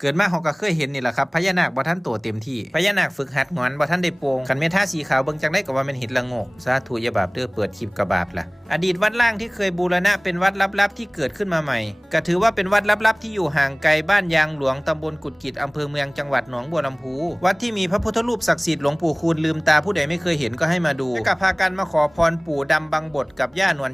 เกิดมาเขาก็เคยเห็นนี่แหละครับพญานาคบ่ท่านโตเต็มที่พญานาคฝึกหัดงอนบ่ท่านได้โปรงคันเมท่าสีขาวเบิ่งจังได้ก็ว่าเป็นเห็ดละงกสาธุยาบาปเด้อเปิดคลิปกระบาปล่ะอดีตวัดล่างที่เคยบูรณะเป็นวัดลับๆที่เกิดขึ้นมาใหม่ก็ถือว่าเป็นวัดลับๆที่อยู่ห่างไกลบ้านยางหลวงตำบลกุดกิจอำเภอเมืองจังหวัดหนองบัวลำพู วัดที่มีพระพุทธรูปศักดิ์สิทธิ์หลวงปู่คูณลืมตาผู้ใดไม่เคยเห็นก็ให้มาดูแล้วก็พากันมาขอพรปู่ดำบังบทกับย่านวล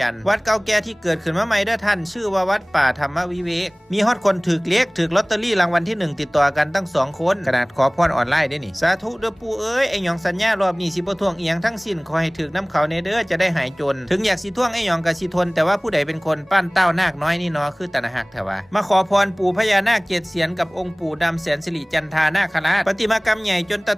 จันทร์วัดเก่าแก่ที่เกิดขึ้นมาใหม่เด้อท่าน ชื่อว่าวัดป่าธรรมวิเวกมีฮอดคนถือเลขถือลอตเตอรี่รางวัลที่หนึ่งติดต่อกันตั้งสองคนขนาดขอพรออนไลน์ได้นี่ สาธุเด้อปู่เอ้ยไอหยองสัญญารอบนี้สิบ่ทวงเอียงทั้งสิ้นขอให้ถึกน้ำเขาในเด้อจะได้หายจน ถึงอยากสิทวงไอหยองก็สิทน แต่ว่าผู้ใดเป็นคนปั้นเต้านาคน้อยนี่เนาะคือตนะหักแถวะมาขอพรปู่พญานาคเจ็ดเสียนกับองค์ปู่ดำแสนสิริจันทานาคราชปฏิมากรรมใหญ่จนตะ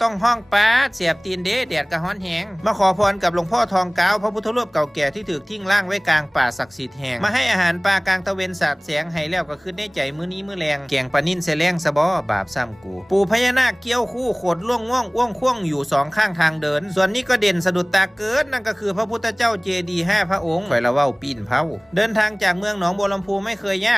ต้องห้องป้าเสียบตีนเด้แดดกระฮ้อนแหงมาขอพรกับหลวงพ่อทองก้าวพระพุทธรูปเก่าแก่ที่ถูกทิ้งล่างไว้กลางป่าศักดิ์สิทธิ์แห่งมาให้อาหารปลากลางตะเวนสาดแสงให้แล้วก็ขึ้นในใจมื้อนี้มื้อแรงแกงปลานิ่นเสแลงสะบอบาปซ้ำกู ปู่พญานาคเกี้ยวคู่โขดล่วงง่วงอ้วงควงอยู่สองข้างทางเดิน ส่วนนี้ก็เด่นสะดุดตาเกินนั่นก็คือพระพุทธเจ้าเจดีห้าพระองค์ข่อยละว้าปีนเผาเดินทางจากเมืองหนองบัวลำพูไม่เคยยา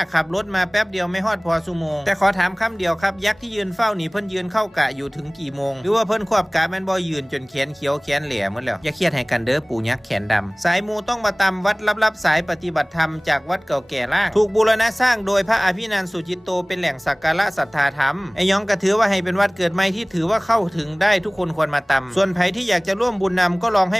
กขับรถมาแป๊บเดียวไม่ฮอดพอสุโมง แต่ขอถามคำเดียวครับ ยักษ์ที่ยืนเฝ้านี่เพิ่นยืนเข้ากะอยู่ถึงกี่โมง หรือว่าเพิ่นควบกะแมนบ่ยืนจนแขนเขียวแขนแหลมหมดแล้วอย่าเครียดให้กันเด้อปู่ยักษ์แขนดำสายมูต้องมาตามวัดลับๆสายปฏิบัติธรรมจากวัดเก่าแก่ล่าถูกบูรณะสร้างโดยพระอภินันสุจิตโตเป็นแหล่งสักการะศรัทธาธรรมไอ้ยองก็ถือว่าให้เป็นวัดเกิดใหม่ที่ถือว่าเข้าถึงได้ทุกคนควรมาตำส่วนใครที่อยากจะร่วมบุญนำก็ลองให้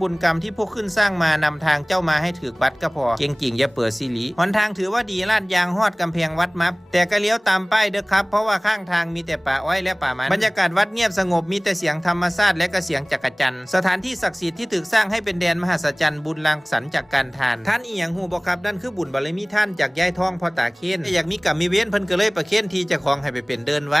บุญกรรมที่พวกขึ้นสร้างมานำทางเจ้ามาให้ถือวัดก็พอเก่งจริงอย่าเปิดซีรีหนทางถือว่าดีลาดยางฮอดกำแพงวัดมับ แต่ก็เลี้ยวตามป้ายเด้อครับ เพราะว่าข้างทางมีแต่ป่าอ้อยและป่ามันบรรยากาศวัดเงียบสงบมีแต่เสียงธรรมชาติและก็เสียงจักรจันทร์สถานที่ศักดิ์สิทธิ์ที่ถูกสร้างให้เป็นแดนมหัศจรรย์บุญรังสรรค์จากการทาน ท่านอีหยังฮู้บ่ครับนั่นคือบุญบารมีท่านจากยายทองพ่อตาเคนแต่อยากมีกรรมมีเว้นเพิ่นก็เลยประเคนที่เจะของให้ไปเป็นเดินวั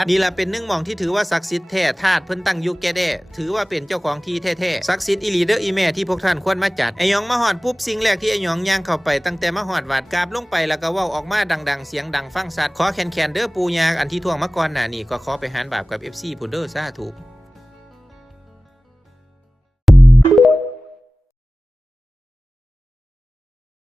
ดนี่ละเป็นนึ่งมองที่ถือว่าศักดิ์สิทธิ์แท้ธาตุเพิ่นตั้งยุคแก่แด้ถือว่าเป็นเจ้าของที่แท้ๆศักดิ์สิทธิ์อีหลีเดอร์อีแม่ที่พวกท่านควรมาจัดไอยองมาหอดปุ๊บสิ่งแรกที่ไอยองย่างเข้าไปตั้งแต่มาหอดวัดกราบลงไปแล้วก็เว้าออกมาดังๆ เสียงดังฟังสัตว์ขอแคนๆเด้อปูยาอันที่ท่วงมาก่อนหน้านี่ก็ขอไปหานบาปกับ FC พุ่นเด้อสาธุ